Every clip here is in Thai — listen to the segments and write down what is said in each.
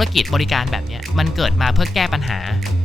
รกิจบริการแบบเนี้ยมันเกิดมาเพื่อแก้ปัญหา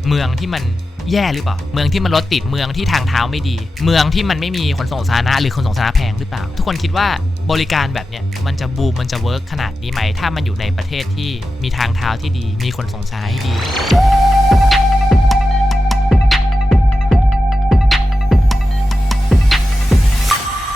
เมืองที่มันแย่หรือเปล่า เมืองที่มันรถติดเมืองที่ทางเท้าไม่ดี เมืองที่มันไม่มีขนส่งสาธารณะหรือขนส่งสาธารณะแพงหรือเปล่า ทุกคนคิดว่าบริการแบบเนี้ยมันจะบูมมันจะเวิร์กขนาดนี้ไหมถ้ามันอยู่ในประเทศที่มีทางเท้าที่ดี มีขนส่งสาธารณะที่ดี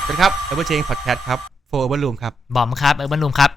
สวัสดีครับเอเวอร์เชงพอดแคสต์ครับโฟเอเวอร์ลูมครับบอมครับเออร์บันลุมครับ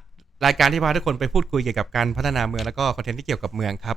รายการที่พาทุกคนไปพูดคุยเกี่ยวกับการพัฒนาเมืองแล้วก็คอนเทนต์ที่เกี่ยวกับเมืองครับ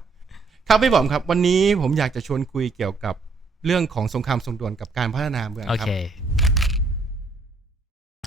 ครับพี่บอมครับ วันนี้ผมอยากจะชวนคุยเกี่ยวกับเรื่องของสงครามทรงดวลกับการพัฒนาเมืองโอครัเค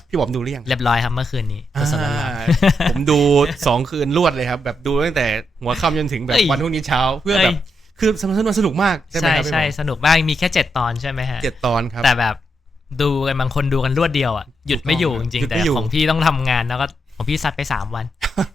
พี่บอมดูหรือยังเรียบร้อยครับเมื่อคืนนี้อ่าสดๆร้อนผมดูสองคืนรวดเลยครับ แบบดูตั้งแต่หัวค่ำจนถึงแบบเอ้ยวันพรุ่งนี้เช้าๆเพื่อแบบคือสนุกมันสนุกมากเอ้ใช่ยไหมใช่ครับพี่บใช่อมสนุกมากมีแค่เจ็ดตอนใช่ไหมฮะ เจ็ดตอนครับ แต่แบบดูกันบางคนดูกันรวดเดียวอะหยุดไม่อยู่จริงหยุดๆแต่ไม่อยู่ ของพี่ต้องทำงานแล้วก็ ของพี่ซัดไปสามวัน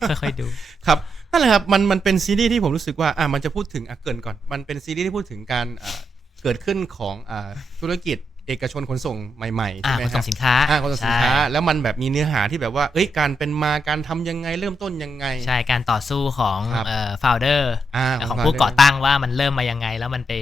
ค่อยๆดู ครับนั่นแหละครับมันมันเป็นซีรีส์ที่ผมรู้สึกว่าอะมันจะพูดถึงอะเกรินก่อน มันเป็นซีรีส์ที่พูดถึงการอ่าเกิดขึ้นของอ่าธุรกิจเอกชนขนส่งใหม่ๆอ่าใช่ไหมขนครัส่บงสินค้าอ่าขนส่งสินค้าใช่แล้วมันแบบมีเนื้อหาที่แบบว่าเอ้ยการเป็นมาการทำยังไงเริ่มต้นยังไง ใช่การต่อสู้ของครับ เอ่อโฟลเดอร์อ่าของเราผู้ได้ก่อตั้งว่ามันเริ่มมายังไงแล้วมันไป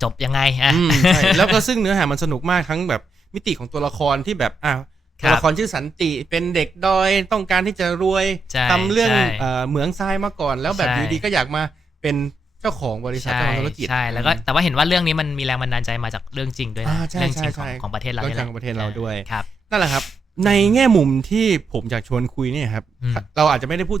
จบยังไงอะ อืมใช่แล้วก็ซึ่งเนื้อหามันสนุกมากทั้งแบบมิติของตัวละครที่แบบอ่าครั ตัวบละครชื่อสันติเป็นเด็กดอยต้องการที่จะรวยใช่ทำเรื่องใช่เอ่อเหมืองทรายมาก่อน แล้วแบบใช่อยู่ดีก็อยากมาเป็นเจ้าของบริษัทใช่เจ้าของธุรกิจใช่แล้วก็แต่ว่าเห็นว่าเรื่องนี้มันมีแรงบันดาลใจมาจากเรื่องจริงด้วยนะอ่าใช่เรื่องจริงใช่ของใช่ของประเทศเราเรื่องนี่แหละของประเทศเราด้วยครับนั่นแหละครับในแง่มุมที่ผมอยากชวนคุยเนี่ยครับอืมเราอาจจะไม่ได้พูด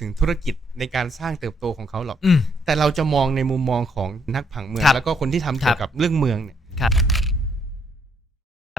ถึงธุรกิจในการสร้างเติบโตของเขาหรอกอืมแต่เราจะมองในมุมมองของนักผังเมืองครับแล้วก็คนที่ทำเกี่ยวกับเรื่องเมืองเนี่ยครับ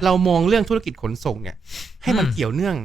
เรามองเรื่องธุรกิจขนส่งเนี่ย ให้มันอืม เกี่ยวเนื่อง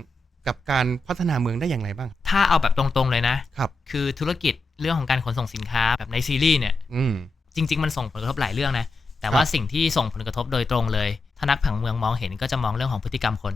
กับการพัฒนาเมืองได้อย่างไรบ้าง ถ้าเอาแบบตรงๆเลยนะครับ คือธุรกิจเรื่องของการขนส่งสินค้าแบบในซีรีส์เนี่ย อืม จริง ๆ มันส่งผลกระทบหลายเรื่องนะ แต่ครับว่าสิ่งที่ส่งผลกระทบโดยตรงเลย ถ้านักผังเมืองมองเห็นก็จะมองเรื่องของพฤติกรรมคน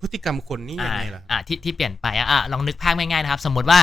พฤติกรรมคนนี่ยังไงล่ะ อ่าที่ที่เปลี่ยนไปอะอะลองนึกภาพง่ายๆนะครับ สมมติว่า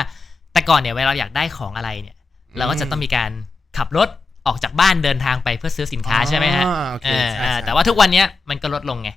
แต่ก่อนเนี่ยเวลาเราอยากได้ของอะไรเนี่ย เราก็จะต้องมีการขับรถ ออกจากบ้านเดินทางไปเพื่อซื้อสินค้าใช่ไหมฮะอ่าโอเคเออใช่อ่าใช่แต่ว่าทุกวันเนี้ยมันก็ลดลงไง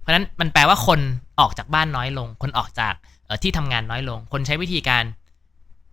เพราะฉะนั้นมันแปลว่าคนออกจากบ้านน้อยลง คนออกจากเอ่อที่ทำงานน้อยลง คนใช้วิธีการ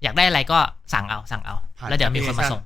อยากได้อะไรก็สั่งเอาสั่งเอาผ่านแล้วเดี๋ยวมีคนมาส่ง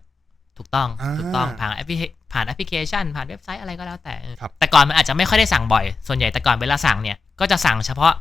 ถูกต้องอ่าถูกต้องผ่านแอปพลิเคผ่านแอปพลิเคชัน ผ่านเว็บไซต์อะไรก็แล้วแต่เออครับแต่ก่อนมันอาจจะไม่ค่อยได้สั่งบ่อย ส่วนใหญ่แต่ก่อนเวลาสั่งเนี่ยก็จะสั่งเฉพาะ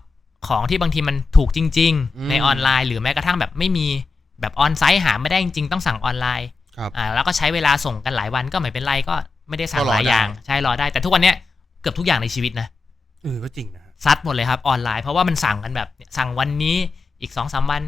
ของที่บางทีมันถูกจริงอืมๆในออนไลน์ หรือแม้กระทั่งแบบไม่มีแบบออนไซต์หาไม่ได้จริงๆต้องสั่งออนไลน์ครับ อ่าแล้วก็ใช้เวลาส่งกันหลายวันก็ไม่เป็นไรก็ไม่ได้สั่ก็งรอหลายอย่างได้ใช่รอได้แต่ทุกวันเนี้ยเกือบทุกอย่างในชีวิตนะเออก็จริงนะซัดหมดเลยครับออนไลน์เพราะว่ามันสั่งกันแบบสั่งวันนี้อีกสองสามวัน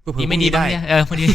เผื่อๆดีไม่ดีพรุ่งบ้างนี้เนี่ยเออพอดี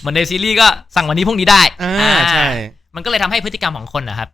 เหมือนในซีรีส์ก็สั่งวันนี้พรุ่งนี้ได้อ่าอ่าใช่ มันก็เลยทำให้พฤติกรรมของคนนะครับ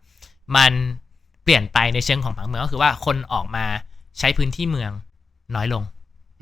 มันเปลี่ยนไปในเชิงของผังเมืองก็คือว่าคนออกมาใช้พื้นที่เมืองน้อยลง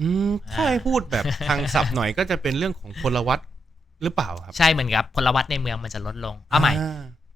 อืมถ้าให้พูดแบบทางศัพท์หน่อยก็จะเป็นเรื่องของพลวัต หรือเปล่าครับ ใช่เหมือนกับพลวัตในเมืองมันจะลดลง เอาใหม่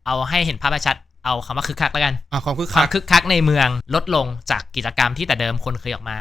เอาให้เห็นภาพชัด เอาคำว่าคึกคักแล้วกันอ่าความคึกควาคัมกคึกคักในเมืองลดลงจากกิจกรรมที่แต่เดิมคนเคยออกมา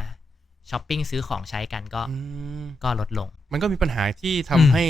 ช้อปปิ้งซื้อของใช้กันก็อืมก็ลดลง มันก็มีปัญหาที่ทำอืมให้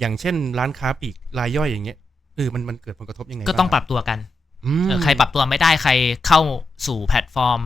อย่างเช่น ร้านค้าปลีกรายย่อยอย่างเงี้ยเออมันมันเกิดผลกระทบยังไงก็ต้องปบ้ารับตัวกันอืมเออใครปรับตัวไม่ได้ใครเข้าสู่แพลตฟอร์ม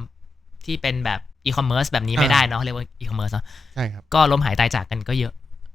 ที่เป็นแบบอีคอมเมิร์ซแบบนี้ไม่ได้เนาะเรียกว่าอีคอมเมิร์ซเนาะใช่ครับก็ล้มหายตายจากกันก็เยอะ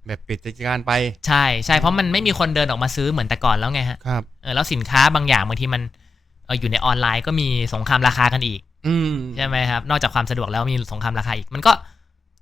แบบปิดกิจการไป ใช่ใช่เพราะมันไม่มีคนเดินออกมาซื้อเหมือนแต่ก่อนแล้วไงฮะครับเออแล้วสินค้าบางอย่างบางทีมันเอออยู่ในออนไลน์ก็มีสงครามราคากันอีก อืมใช่ไหมครับ นอกจากความสะดวกแล้วมีสงครามราคาอีก มันก็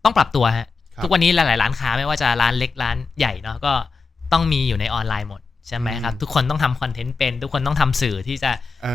ต้องปรับตัวฮะครับทุกวันนี้หลายๆร้านค้าไม่ว่าจะร้านเล็กร้านใหญ่เนาะก็ต้องมีอยู่ในออนไลน์หมด ใช่ไหมครับ ทุกคนต้องทำคอนเทนต์เป็น ทุกคนต้องทำสื่อที่จะ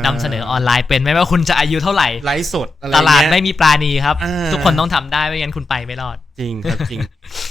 นำเสนอออนไลน์เป็นไม่ว่าคุณจะอายุเท่าไหร่ไลฟ์สดอะไรตลาดเงี้ยไม่มีปราณีครับอ่าทุกคนต้องทำได้ไม่งั้นคุณไปไม่รอด จริงครับจริง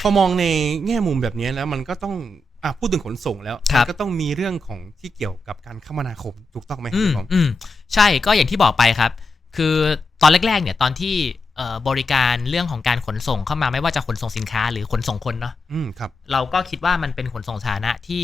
พอมองในแง่มุมแบบนี้แล้วมันก็ต้องอะพูดถึงขนส่งแล้วครับมันก็ต้องมีเรื่องของที่เกี่ยวกับการคมนาคมถูกต้องไหมครัอืบมพี่บอมอืมใช่ก็อย่างที่บอกไปครับ คือตอนแรกๆเนี่ยตอนที่เอ่อบริการเรื่องของการขนส่งเข้ามาไม่ว่าจะขนส่งสินค้าหรือขนส่งคนเนาะอืมครับ เราก็คิดว่ามันเป็นขนส่งสาธารณะที่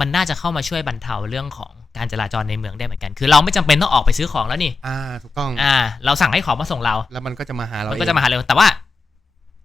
มันน่าจะเข้ามาช่วยบรรเทาเรื่องของการจราจรในเมืองได้เหมือนกัน คือเราไม่จำเป็นต้องออกไปซื้อของแล้วนี่ อ่า ถูกต้อง อ่า เราสั่งให้ของมาส่งเรา แล้วมันก็จะมาหาเรา มันเองก็จะมาหาเร็วแต่ว่า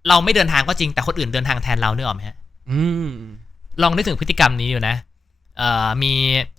เราไม่เดินทางก็จริง แต่คนอื่นเดินทางแทนเราเนื้อออกไหมฮะ อืม ลองนึกถึงพฤติกรรมนี้อยู่นะ เอ่อ มี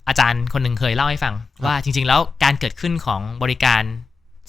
อาจารย์คนหนึ่งเคยเล่าให้ฟัง ว่าจริง ๆ แล้วการเกิดขึ้นของบริการ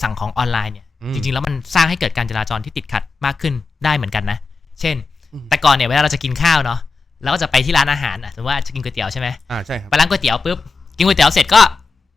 สั่งของออนไลน์เนี่ยอืมจริง ๆ แล้วมันสร้างให้เกิดการจราจรที่ติดขัดมากขึ้นได้เหมือนกันนะ เช่นอืมแต่ก่อนเนี่ยเวลาเราจะกินข้าวเนาะ แล้วก็จะไปที่ร้านอาหารอะสมมติว่าจะกินก๋วยเตี๋ยวใช่ไหมอ่าใช่ครับไปร้านก๋วยเตี๋ยวปุ๊บกินก๋วยเตี๋ยวเสร็จก็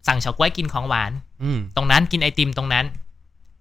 สั่งเฉาก๊วยกินของหวาน อืม ตรงนั้นกินไอติมตรงนั้น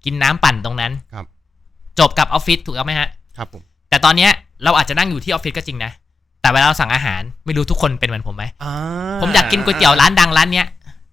กินน้ำปั่นตรงนั้นครับ จบกับออฟฟิศถูกต้องไหมฮะ ครับผมแต่ตอนเนี้ยเราอาจจะนั่งอยู่ที่ออฟฟิศก็จริงนะ แต่เวลาเราสั่งอาหารไม่รู้ทุกคนเป็นเหมือนผมไหมอ่าผมอยากกินก๋วยเตี๋ยวร้านดังร้านเนี้ย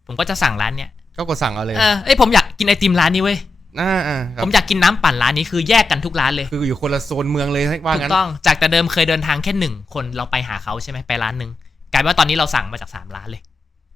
ผมก็จะสั่งร้านเนี้ยก็กดสั่งเอาเลย เออเอ้ยผมอยากกินไอติมร้านนี้เว้ย อ่าอ่าครัผบมอยากกินน้ำปั่นร้านนี้คือแยกกันทุกร้านเลยคืออยู่คนละโซนเมืองเลยให้ว่าถูงั้กนต้องจากแต่เดิมเคยเดินทางแค่หนึ่งคนเราไปหาเขาใช่ไหมไปร้านหนึ่งกลายเป็นว่าตอนนี้เราสั่งมาจากสามร้านเลย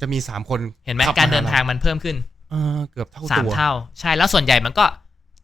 จะมีสามคนเห็นไหมขับการเดินมทางมันเพิ่มขึ้นเออเกือบเท่าสามตัวเท่า ใช่แล้วส่วนใหญ่มันก็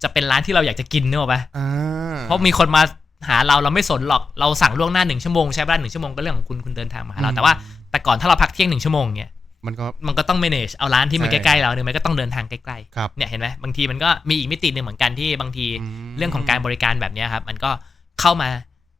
จะเป็นร้านที่เราอยากจะกินนึกออกปะอ่าเพราะมีคนมาหาเราเราไม่สนหรอกเราสั่งล่วงหน้าหนึ่งชั่วโมงใช้เวลาหนึ่งชั่วโมงก็เรื่องของคุณคุณเดินทางมาหาเราแต่ว่าแต่ก่อนถ้าเราพักเที่ยงหนึ่งชั่วโมงเนี่ย มันก็มันก็ต้อง manage เอาร้านที่มันใช่ ใกล้ๆเราเนี่ยมันก็ต้องเดินทางใกล้ครับ ๆเนี่ยเห็นไหมบางทีมันก็มีอีกมิติหนึ่งเหมือนกันที่บางทีมเรื่องของการบริการแบบเนี้ยครับ มันก็เข้ามา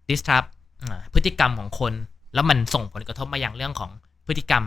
disrupt อ่าพฤติกรรมของคน แล้วมันส่งผลกระทบมาอย่างเรื่องของพฤติกรรม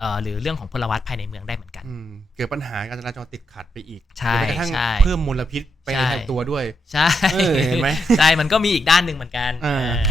เอ่อหรือเรื่องของพลวัตภายในเมืองได้เหมือนกัน อืมเกิดปัญหาการจราจรติดขัดไปอีกใช่หรือแม้กระทั่งใช่เพิ่มมลพิษไปในใช่ ทางตัวด้วย ใช่เออเห็นไหมใช่มันก็มีอีกด้านหนึ่งเหมือนกันอ่า เออ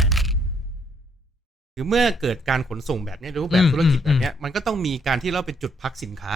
หรือเมื่อเกิดการขนส่งแบบเนี้ยหรือรูปแบบอืมธุรกิจแบบเนี้ยมันก็ต้องมีการที่เราเป็นจุดพักสินค้า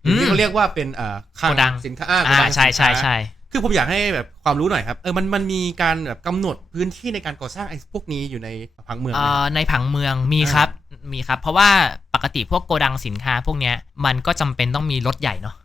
หรือมที่เขาเรียกว่าเป็นอ่าคลังโกดังสินค้าอ่าโกอ่าดังใช่สินใช่ค้าใช่คือผมอยากให้แบบความรู้หน่อยครับเออมันมันมีการแบบกำหนดพื้นที่ในการก่อสร้างไอ้พวกนี้อยู่ในผังเมืองไหมเอ่อในผังเมืองมีครับมีครับ เพราะว่าปกติพวกโกดังสินค้าพวกเนี้ยมันก็จำเป็นต้องมีรถใหญ่เนาะ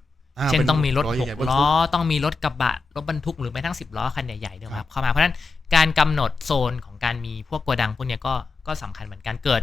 าเช่นป็ต้องมีรถยหใญ่กๆบรรล้ทุอกต้องมีรถกระบะรถบรรทุกหรือแม้ทั้งสิบล้อคันใหญ่ๆเนี่ยคครัรับบเข้ามาเพราะฉะนั้นการกำหนดโซนของการมีพวกโกดังพวกเนี้ยก็ ก็สำคัญเหมือนกันเกิด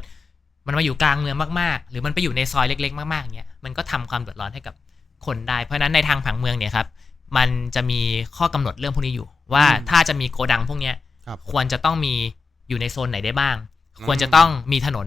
มันมาอยู่กลางเมืองมากๆ หรือมันไปอยู่ในซอยเล็ก ๆ มากๆเนี้ยมันก็ทำความเดือดร้อนให้กับคนได้เพราะฉะนั้นในทางผังเมืองเนี่ยครับมันจะมีข้อกำหนดเรื่องพวกนี้อยู่ ว่าอืมถ้าจะมีโกดังพวกเนี้ยครับควรจะต้องมีอยู่ในโซนไหนได้บ้างอืมควรจะต้องมีถนน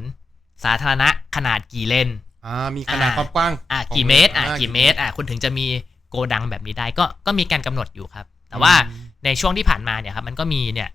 สาธารณะขนาดกี่เลนอ่ามีขนาดอ่าความกว้างอะของกี่เมตรอะอ่ากี่เมตรอะคุณถึงจะมีโกดังแบบนี้ได้ก็ก็มีการกำหนดอยู่ครับ แต่ว่าอืมในช่วงที่ผ่านมาเนี่ยครับมันก็มีเนี่ย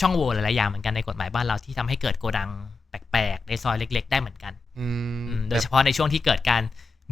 ช่องโหว่หลายๆอย่างเหมือนกันในกฎหมายบ้านเราที่ทำให้เกิดโกดังแปลกๆในซอยเล็ก ๆ ได้เหมือนกันอืมอืมโดยเฉพาะในช่วงที่เกิดการ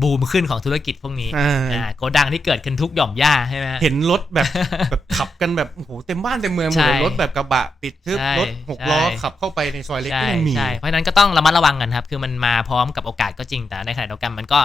บูมขึ้นของธุรกิจพวกนี้อ่าอ่าโกดังที่เกิดขึ้นทุกหย่อมหญ้าใช่ไหมฮะเห็นรถแบบแบบขับกันแบบโอ้โหเต็มบ้านเต็มเมืองหมดใช่เลยรถแบบกระบะปิดทึบใช่รถหกล้อใช่ขับเข้าไปในซอยเล็กใช่ก็ยังมีใช่เพราะฉะนั้นก็ต้องระมัดระวังกันครับ คือมันมาพร้อมกับโอกาสก็จริงแต่ในขณะเดียวกันมันก็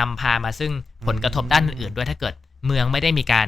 นำพามาซึ่งผลกระทบด้านอื่นๆด้วยถ้าเกิดเมืองไม่ได้มีการ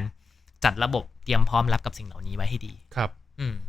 จัดระบบเตรียมพร้อมรับกับสิ่งเหล่านี้ไว้ให้ดีครับอืม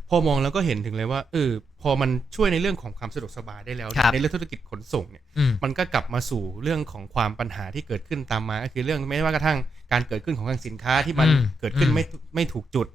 พอมองแล้วก็เห็นถึงเลยว่าเออพอมันช่วยในเรื่องของความสะดวกสบายได้แล้วเนี่ยครับในเรื่องธุรกิจขนส่งเนี่ยอืมมันก็กลับมาสู่เรื่องของความปัญหาที่เกิดขึ้นตามมา ก็คือเรื่องไม่ว่ากระทั่งการเกิดขึ้นของทางสินค้าที่มันอืมเกิดขึ้นอืมไม่ไม่ถูกจุด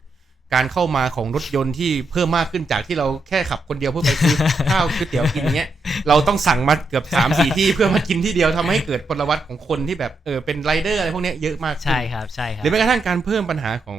การเข้ามาของรถยนต์ที่เพิ่มมากขึ้นจากที่เราแค่ขับคนเดียวเพื่อไปซื้อข้าวก๋วยเตี๋ยวกินอย่างเงี้ยเราต้องสั่งมาเกือบสามสี่ที่เพื่อมากินที่เดียวทำให้เกิดพลวัตของคนที่แบบเออเป็นไรเดอร์อะไรพวกเนี้ยเยอะมากขึ้นใช่ครับใช่ครัหรือแม้กระทั่งการเพิ่มปัญหาของ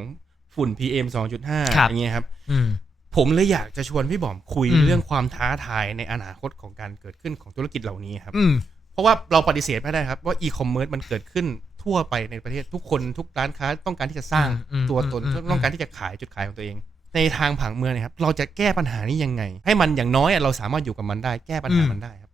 ฝุ่น PM 2.5ครับอย่างเงี้ยครับอืมผมเลยอยากจะชวนพี่บอมคุยอืมเรื่องความท้าทายในอนาคตของการเกิดขึ้นของธุรกิจเหล่านี้ครับอืมเพราะว่าเราปฏิเสธไม่ได้ครับ ว่าอีคอมเมิร์ซมันเกิดขึ้นทั่วไปในประเทศทุกคนทุกร้านค้าต้องการที่จะสร้างอืมตัวตนอืมอืมต้องการที่จะขายจุดขายของตัวเอง ในทางผังเมืองเนะครับ เราจะแก้ปัญหานี้ยังไง ให้มันอย่างน้อยอะเราสามารถอยู่กับมันได้แก้ปัญหามันได้ครับ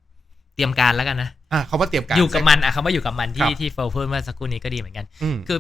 เตรียมการแล้วกันนะอะเขาว่าเตรียมการอยู่กับมันอะคำว่าอยู่กับมันครัที่บที่เฟิร์พูดเมื่อสักครู่นี้ก็ดีเหมือนกันอืมคือ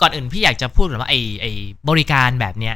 ก่อนอื่นพี่อยากจะพูดก่อนว่าไอไอบริการแบบเนี้ย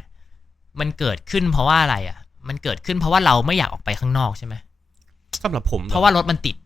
มันเกิดขึ้นเพราะว่าอะไรอะ มันเกิดขึ้นเพราะว่าเราไม่อยากออกไปข้างนอกใช่ไหมสำหรับผมเพราะว่ารถมันติด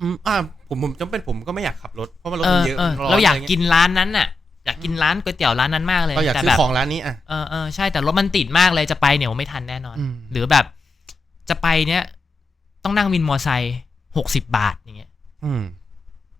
อืมอ่าผมผมจำเป็นผมก็ไม่อยากขับรถเพราะว่ารถเอมันอเยอะเออมันร้นเราอยากะไงี้กินร้านนั้นน่ะอยากกินร้านก๋วยเตี๋ยวร้านนั้นมากเลยเราอยากแต่ซื้อแบบของร้านนี้อะเออเออใช่แต่รถมันติดมากเลยจะไปเนี่ยไม่ทันแน่นอนอืมหรือแบบจะไปเนี้ยต้องนั่งวินมอไซค์หกสิบบาทอย่างเงี้ยอืม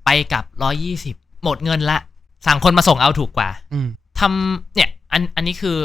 ไปกลับร้อยี่สิบหมดเงินละ สั่งคนมาส่งเอาถูกกว่าอืมทำเนี่ยอันอันนี้คือ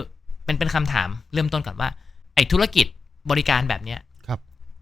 เป็นเป็นคำถามเริ่มต้นก่อนว่า ไอ้ธุรกิจบริการแบบเนี้ยครับ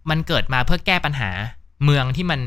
มันเกิดมาเพื่อแก้ปัญหาเมืองที่มัน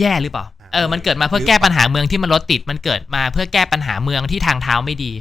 แย่หรือเปล่าอ่า เออ มันเกิดมาเพื่อแก้ปัญหาเมืองที่มันรถติด มันเกิดมาเพื่อแก้ปัญหาเมืองที่ทางเท้าไม่ดี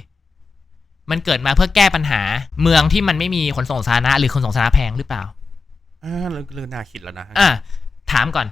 มันเกิดมาเพื่อแก้ปัญหาเมืองที่มันไม่มีขนส่งสาธารณะหรือขนส่งสาธารณะแพงหรือเปล่า อ่าเริ่มเริ่มน่าคิดแล้วนะ อะถามก่อน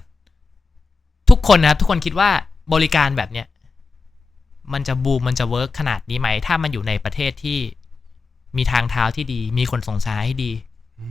ทุกคนนะครับทุกคนคิดว่าบริการแบบเนี้ย มันจะบูมมันจะเวิร์กขนาดนี้ไหม ถ้ามันอยู่ในประเทศที่มีทางเท้าที่ดี มีคนส่งสาให้ดีอื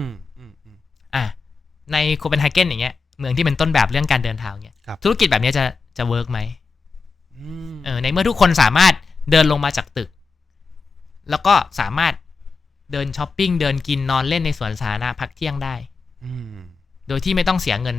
มอืมอืมอะในโคเปนเฮเกนอย่างเงี้ยเมืองที่เป็นต้นแบบเรื่องการเดินทางเนี่ยครับธุรกิจแบบเนี้ยจะจะเวิร์กไหมอืมเออในเมื่อทุกคนสามารถเดินลงมาจากตึก แล้วก็สามารถเดินช้อปปิ้งเดินกินนอนเล่นในสวนสาธารณะพักเที่ยงได้อืมโดยที่ไม่ต้องเสียเงิน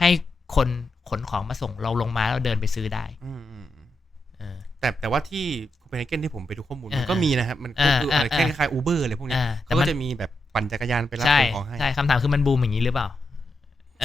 ให้คนขนของมาส่งเราลงมาแล้วเดินไปซื้อได้ แต่แต่ว่าที่โคเปนเฮเกนที่ผมไปดูข้อมูลเออมันก็มีนะครับ มันก็คือเอออะไรเออคล้ายๆอูเบอร์อะไรพวกเนี้ยอ่าแต่เขามัก็นจะมีแบบปั่นจักรยานไปรับใช่ส่งของให้ใช่คำถามคือมันบูมอย่างนี้หรือเปล่า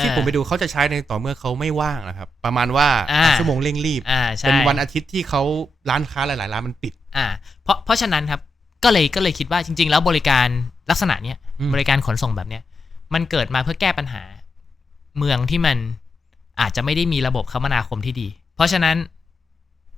ที่ผมไปเออดูเขาจะใช้ในต่อเมื่อเขาไม่ว่างนะครับ ประมาณว่าอ่าชั่วโมงเร่งรีบอ่าใช่เป็นวันอาทิตย์ที่เขาร้านค้าหลาย ๆ ร้านมันปิด อ่า เพราะเพราะฉะนั้นครับก็เลยก็เลยคิดว่าจริง ๆ แล้วบริการลักษณะเนี้ยอืมบริการขนส่งแบบเนี้ยมันเกิดมาเพื่อแก้ปัญหา เมืองที่มันอาจจะไม่ได้มีระบบคมนาคมที่ดี เพราะฉะนั้น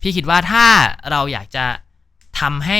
พี่คิดว่าถ้าเราอยากจะทำให้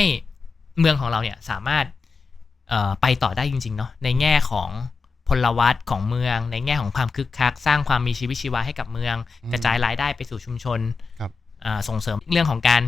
เมืองของเราเนี่ยสามารถเอ่อไปต่อได้จริงๆเนาะในแง่ของพลวัตของเมือง ในแง่ของความคึกคัก สร้างความมีชีวิตชีวาให้กับเมืองอืมกระจายรายได้ไปสู่ชุมชนครับอ่าส่งเสริมเรื่องของการ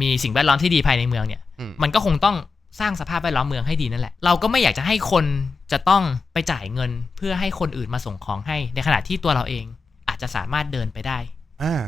มีสิ่งแวดล้อมที่ดีภายในเมืองเนี่ยอืมมันก็คงต้องสร้างสภาพแวดล้อมเมืองให้ดีนั่นแหละ เราก็ไม่อยากจะให้คนจะต้องไปจ่ายเงินเพื่อให้คนอื่นมาส่งของให้ ในขณะที่ตัวเราเองอาจจะสามารถเดินไปได้ อ่า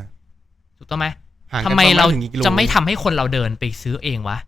ถูกต้องไหมห่างกัน ทำไมเราปะณ1กิโลจะไม่ทำให้คนเราเดินไปซื้อเองวะ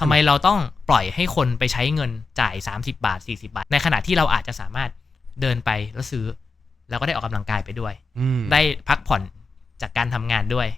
ทำไมเราต้องปล่อยให้คนไปใช้เงินจ่าย 30 บาท 40 บาท ในขณะที่เราอาจจะสามารถเดินไปแล้วซื้อ แล้วก็ได้ออกกำลังกายไปด้วยอืมได้พักผ่อนจากการทำงานด้วย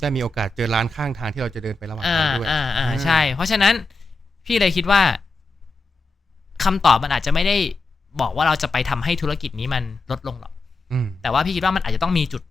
ได้มีโอกาสเจอร้านข้างทางที่เราจะเดินไประหว่างอ่าทางด้วยอ่าอ่าอ่าใช่ เพราะฉะนั้นพี่เลยคิดว่าคำตอบมันอาจจะไม่ได้บอกว่าเราจะไปทำให้ธุรกิจนี้มันลดลงหรอกอืมแต่ว่าพี่คิดว่ามันอาจจะต้องมีจุด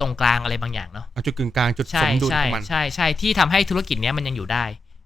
ตรงกลางอะไรบางอย่างเนาะเอาจุดกึ่งกลางจุดใช่สมดุลใช่ของมันใช่ใช่ที่ทำให้ธุรกิจเนี้ยมันยังอยู่ได้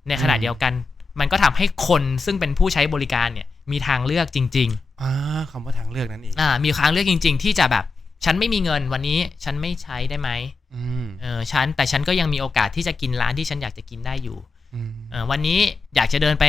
ในขณะอืมเดียวกัน มันก็ทำให้คนซึ่งเป็นผู้ใช้บริการเนี่ยมีทางเลือกจริงอ่าคำว่าทางเลือกนั่นเองๆอ่ามีทางเลือกจริง ๆ ที่จะแบบฉันไม่มีเงินวันนี้ฉันไม่ใช้ได้ไหมอืมเออฉันแต่ฉันก็ยังมีโอกาสที่จะกินร้านที่ฉันอยากจะกินได้อยู่อืมเออวันนี้อยากจะเดินไป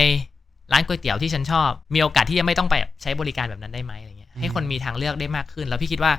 ร้านก๋วยเตี๋ยวที่ฉันชอบ มีโอกาสที่จะไม่ต้องไปใช้บริการแบบนั้นได้ไหมอะไรเงี้ยให้คนมีทางเลือกได้มากขึ้น แล้วพี่คิดว่า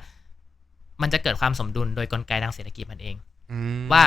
มันจะเกิดความสมดุลโดยกลไกทางเศรษฐกิจมันเองอืมว่า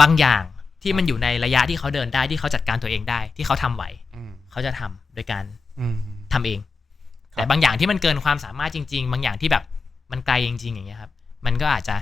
บางอย่างที่มันอยู่ในระยะที่เขาเดินได้ที่เขาจัดการตัวเองได้ ที่เขาทำไหวอืมเขาจะทำโดยการอืมทำเองครับแต่บางอย่างที่มันเกินความสามารถจริง ๆ บางอย่างที่แบบมันไกลจริง ๆ อย่างเงี้ยครับ มันก็อาจจะ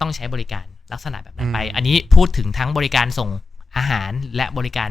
ต้องใช้บริการลักษณะแบบนั้นไป อันนี้พูดถึงทั้งบริการส่งอาหารและบริการ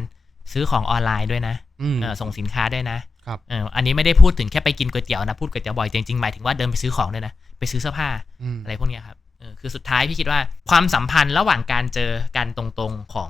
ซื้อของออนไลน์ด้วยนะอืมเออส่งสินค้าด้วยนะ ครับเอออันนี้ไม่ได้พูดถึงแค่ไปกินก๋วยเตี๋ยวนะพูดก๋วยเตี๋ยวบ่อยจริงๆหมายถึงว่าเดินไปซื้อของด้วยนะไปซื้อเสื้อผ้าอืมอะไรพวกเนี้ยครับเออคือสุดท้ายพี่คิดว่าความสัมพันธ์ระหว่างการเจอกันตรงๆของ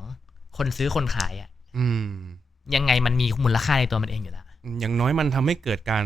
คนซื้อคนขายอะอืมยังไงมันมีมูลค่าในตัวมันเองอยู่แล้วอย่างน้อยมันทำให้เกิดการ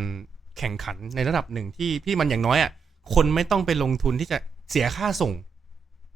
แข่งขันในระดับหนึ่งที่ที่มันอย่างน้อยอะคนไม่ต้องไปลงทุนที่จะเสียค่าส่ง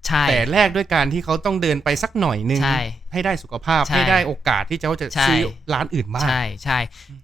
ใช่ แต่แรกด้วยการที่เขาต้องเดินไปสักหน่อยนึงใช่ให้ได้สุขภาพใช่ให้ได้โอกาสที่เขาจะใช่ ซื้อร้านอื่นบ้างใช่ใช่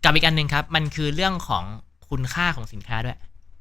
กับอีกอันหนึ่งครับ มันคือเรื่องของคุณค่าของสินค้าด้วย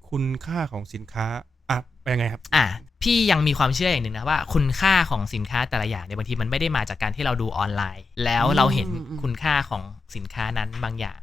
คุณค่าของสินค้าอะเป็นยังไงครับ อะพี่ยังมีความเชื่ออย่างหนึ่งนะว่าคุณค่าของสินค้าแต่ละอย่างเนี่ยบางทีมันไม่ได้มาจากการที่เราดูออนไลน์ แล้วเราเห็นอืมอืมคุณค่าของสินค้านั้นบางอย่าง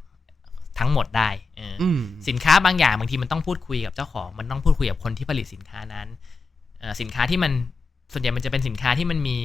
ทั้งหมดได้เออออืมสินค้าบางอย่างบางทีมันต้องพูดคุยกับเจ้าของ มันต้องพูดคุยกับคนที่ผลิตสินค้านั้นเอ่อสินค้าที่มัน ส่วนใหญ่มันจะเป็นสินค้าที่มันมี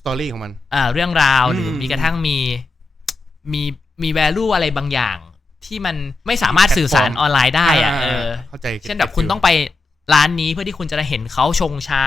สตอรี่ของมันเอ่อเรื่องราวอืมหรือมีกระทั่งมีมีมี value อะไรบางอย่าง ที่มันไม่สามารถสื่อสารออนไลน์ได้อะเออเข้าใจเช่นแบบคุณต้องไปร้านนี้เพื่อที่คุณจะได้เห็นเขาชงชา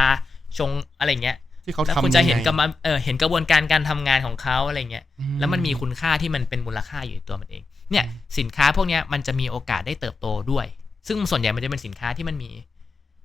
ชงอะไรเงี้ยที่เขาแล้วทำคุณจะเห็นยังไงกระบวนเออเห็นกระบวนการการทำงานของเขาอะไรเงี้ยอืแล้วมันมีคุณค่าที่มันเป็นมูลค่าอยู่ในตัวมันเอง เนี่ยสินค้าพวกเนี้ยมันจะมีโอกาสได้เติบโตด้วย ซึ่งส่วนใหญ่มันจะเป็นสินค้าที่มันมี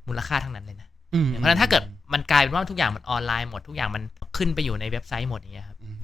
มูลค่าทั้งนั้นเลยนะอืม เพราะฉะนั้นถ้าเกิดมันกลายเป็นว่าทุกอย่างมันออนไลน์หมดทุกอย่างมันขึ้นไปอยู่ในเว็บไซต์หมดอย่างเงี้ยครับอืม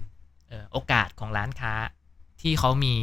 เออโอกาสของร้านค้าที่เขามี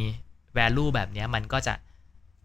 value แบบเนี้ยมันก็จะ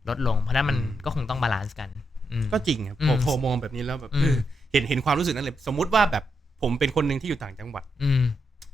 ลดลง เพราะฉะนั้นมันก็คงต้องบาลานซ์กันอืมก็จริงครับอืมพอพอมองแบบนี้แล้วแบบอืมเออเห็นเห็นความรู้สึกนั้นเลยสมมุติว่าแบบผมเป็นคนหนึ่งที่อยู่ต่างจังหวัด อืม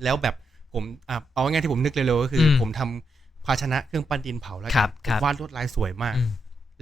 แล้วแบบผมอะเอาง่ายๆที่ผมนึกเร็วๆก็คืออมผมทำภาชนะเครื่องปั้นดินเผาแล้วครักับนครับผมวาดลวดลายสวยมากอืม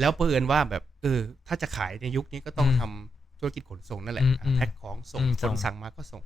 แล้วเผอิญว่าแบบเออถ้าจะขายในยุคนี้ก็ต้องอืมทำ ธุรกิจขนส่งนั่นแหละอืมอืมแพ็คของส่งอืมคส่นงสั่งมาก็ส่ง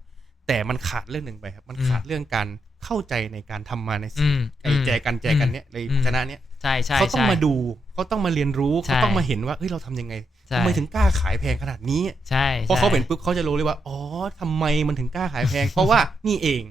แต่มันขาดเรื่องหนึ่งไปครับมันอืมขาดเรื่องการเข้าใจในการทำมาในอืมไอ้แจกันแจกันเนี้ยในอืมภาชนะเนี้ยใช่ใช่เขาต้องใช่มาดูเขาต้องมาเรียนรู้ใช่เขาต้องมาเห็นว่าเฮ้ยเราทำยังไงใช่ทำไมถึงกล้าขายแพงขนาดนี้ใช่พอเขาใช่เห็นปุ๊บเขาจะรู้เลยว่าอ๋อทำไมมันถึงกล้าขายแพง เพราะว่านี่เอง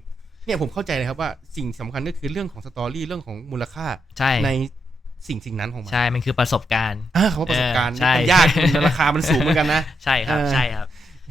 เนี่ยผมเข้าใจเลยครับว่าสิ่งสำคัญก็คือเรื่องของสตอรี่เรื่องของมูลค่าใช่ใน สิ่งสิ่งนั้นของมันใช่ มันคือประสบการณ์อ่าคำว่าประสบการณ์เออใช่มันยากมันราคามันสูงเหมือนกันนะ ใช่ครับเออใช่ครับ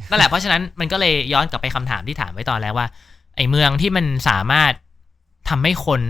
นั่นแหละเพราะฉะนั้นมันก็เลยย้อนกลับไปคำถามที่ถามไว้ตอนแรกว่า ไอ้เมืองที่มันสามารถทำให้คน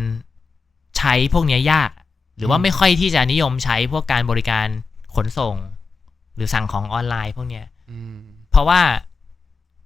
ใช้พวกเนี้ยยาก หรือว่าไม่ค่อยที่จะนิยมใช้พวกการบริการขนส่ง หรือสั่งของออนไลน์พวกเนี้ยอืมเพราะว่า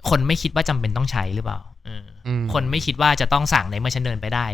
คนไม่คิดว่าจำเป็นต้องใช้หรือเปล่าเอออมคนไม่คิดว่าจะต้องสั่งในเมื่อฉันเดินไปได้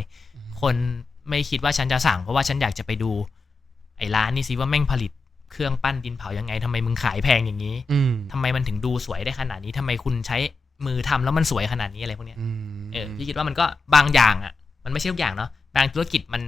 คน ไม่คิดว่าฉันจะสั่งเพราะว่าฉันอยากจะไปดู ไอ้ร้านนี่สิว่าแม่งผลิตเครื่องปั้นดินเผายังไงทำไมมึงขายแพงอย่างนี้ อืมทำไมมันถึงดูสวยได้ขนาดนี้ทำไมคุณใช้มือทำแล้วมันสวยขนาดนี้อะไรพวกเนี้ยอืมเออพี่คิดว่ามันก็บางอย่างอะ มันไม่ใช่ทุกอย่างเนาะบางธุรกิจมัน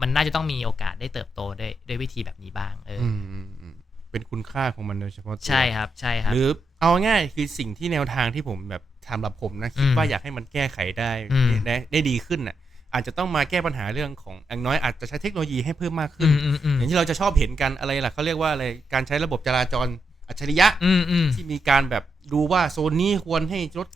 มันน่าจะต้องมีโอกาสได้เติบโตได้ด้วยวิธีแบบนี้บ้าง เอออือมอืมอืมเป็นคุณค่าของมันโดยเฉพาะตัวใช่ครับ ใช่ครับ หรือเอาง่ายๆคือสิ่งที่แนวทางที่ผมแบบทำหรับผมนะคิดอืมว่าอยากให้มันแก้ไขได้อืมได้ได้ดีขึ้นน่ะ อาจจะต้องมาแก้ปัญหาเรื่องของอย่างน้อยอาจจะใช้เทคโนโลยีให้เพิ่มมากขึ้อืนมอืมอืมอย่างที่เราจะชอบเห็นกันอะไรล่ะเขาเรียกว่าอะไรการใช้ระบบจราจรอัจฉริยะอืมอืมที่มีการแบบดูว่าโซนนี้ควรให้รถ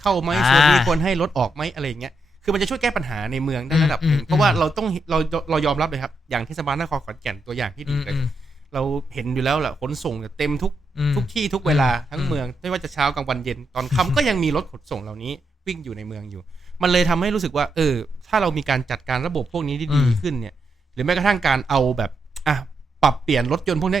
เข้าไหมอ่าโซนนี้ควรให้รถออกไหมอะไรอย่างเงี้ยคือมันจะช่วยแก้ปัญหาในเมืองได้ระดับหนึ่งอืมเพราะว่าอืมเราต้องเราเรายอมรับเลยครับ อย่างเทศบาลนครขอนแก่นตัวอย่างที่อืดีมเลยอืมเราเห็นอยู่แล้วแหละขนส่งเนี่ยเต็มทุกอืมทุกที่ทุกเวลาทั้งอืมเมือง ไม่ว่าจะเช้ากลางวันเย็นตอนค่ำก็ยังมีรถขนส่งเหล่านี้วิ่งอยู่ในเมืองอยู่ มันเลยทำให้รู้สึกว่า เออ ถ้าเรามีการจัดการระบบพวกนี้ที่ดีขึ้นเนี่ย หรือแม้กระทั่งการเอาแบบอะปรับเปลี่ยนรถยนต์พวกนี้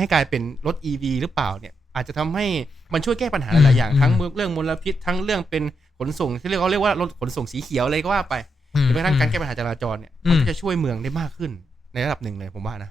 ให้กลายเป็นรถ EV หรือเปล่าเนี่ย อาจจะทำให้มันช่วยแก้ปัญหาหลายๆอย่างทั้งเรื่องมลพิษทั้งเรื่องเป็นขนส่งที่เรียกเขาเรียกว่ารถขนส่งสีเขียวอะไรก็ว่าไปอืหมรือแม้กระทั่งการแก้ปัญหาจราจรเนี่ยอืมมันก็จะช่วยเมืองได้มากขึ้นในระดับหนึ่งเลยผมว่านะ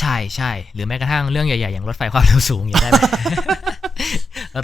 ใช่ใช่หรือแม้กระทั่งเรื่องใหญ่ๆ อย่างรถไฟความเร็วสูงอย่างได้ไหม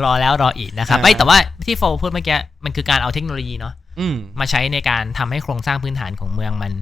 รอแล้วรออีกนะครับอ่าไม่แต่ว่าที่โฟพูดเมื่อกี้มันคือการเอาเทคโนโลยีเนาะอืมมาใช้ในการทำให้โครงสร้างพื้นฐานของเมืองมัน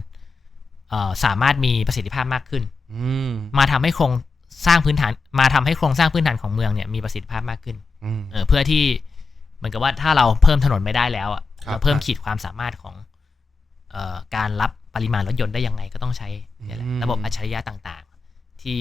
เอ่อสามารถมีประสิทธิภาพมากขึ้นอืมมาทำให้โครงสร้างพื้นฐาน มาทำให้โครงสร้างพื้นฐานของเมืองเนี่ยมีประสิทธิภาพมากขึ้นอืมเออเพื่อที่เหมือนกับว่าถ้าเราเพิ่มถนนไม่ได้แล้วอะครับเราเพิ่มขีดความสามารถของเอ่อการรับปริมาณรถยนต์ได้ยังไงก็ต้องใช้เนี่ยแหละระบบอัจฉริยะต่าง ๆ ที่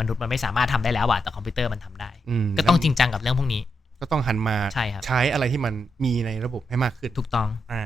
มนุษย์มันไม่สามารถทำได้แล้วอะแต่คอมพิวเตอร์มันทำได้อืมก็ต้องจริงจังกับเรื่องพวกนี้ ก็ต้องหันมาใช่ครับใช้อะไรที่มันมีในระบบให้มากขึ้นถูกต้องอ่า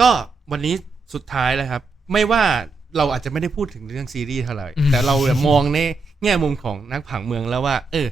ก็วันนี้สุดท้ายแล้วครับ ไม่ว่าเราอาจจะไม่ได้พูดถึงเรื่องซีรีส์เท่าไหร่อืมแต่เราเนี่ยมองในแง่มุมของนักผังเมืองแล้วว่า เออ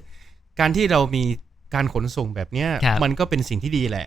การที่เรามีการขนส่งแบบเนี้ยครับมันก็เป็นสิ่งที่ดีแหละ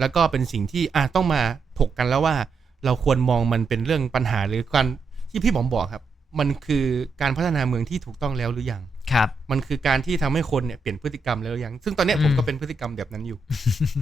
แล้วก็เป็นสิ่งที่อะต้องมาถกกันแล้วว่า เราควรมองมันเป็นเรื่องปัญหาหรือการที่พี่หมอมบอกครับ มันคือการพัฒนาเมืองที่ถูกต้องแล้วหรือยังครับ มันคือการที่ทำให้คนเนี่ยเปลี่ยนพฤติกรรมแล้วหรือยัง ซึ่งตอนเนี้ยอืมผมก็เป็นพฤติกรรมแบบนั้นอยู่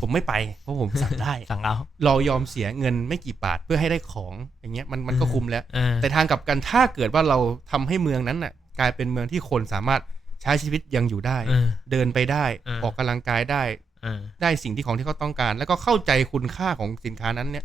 ผมไม่ไป เพราะผมสั่งได้สั่งเอาเรายอมเสียเงินไม่กี่บาทเพื่อให้ได้ของอย่างเงี้ยมันมันก็อืมคุ้มแล้วเออแต่ทางกลับกันถ้าเกิดว่าเราทำให้เมืองนั้นน่ะกลายเป็นเมืองที่คนสามารถใช้ชีวิตยังอยู่ได้เออเดินไปได้เออออกกำลังกายได้เออได้สิ่งที่ของที่เขาต้องการ แล้วก็เข้าใจคุณค่าของสินค้านั้นเนี่ย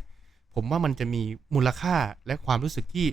ผมว่ามันจะมีมูลค่าและความรู้สึกที่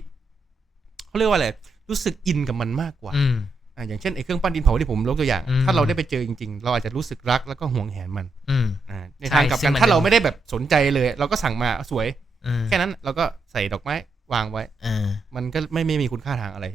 เขาเรียกว่าอะไรรู้สึกอินกับมันมากกว่าอืมอะอย่างเช่นไอ้เครื่องปั้นดินเผาที่ผมยกตัวอย่างอืมถ้าเราได้ไปเจอจริงๆ เราอาจจะรู้สึกรักแล้วก็ห่วงแหนมันอืมอ่าในใช่ทางกลับซึ่กังนมันถ้าเราเป็นไม่ได้แบบสนใจเลย เราก็สั่งมาสวยเออแค่นั้นเราก็ใส่ดอกไม้วางไว้เออมันก็ไม่ไม่มีคุณค่าทางอะไร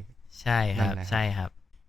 ใช่ครับนั่นแหละครับ ใช่ครับ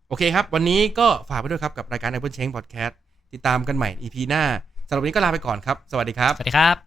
โอเคครับ วันนี้ก็ฝากไปด้วยครับกับรายการ Apple Change Podcast ติดตามกันใหม่ EP หน้าสำหรับวันนี้ก็ลาไปก่อนครับ สวัสดีครับ สวัสดีครับ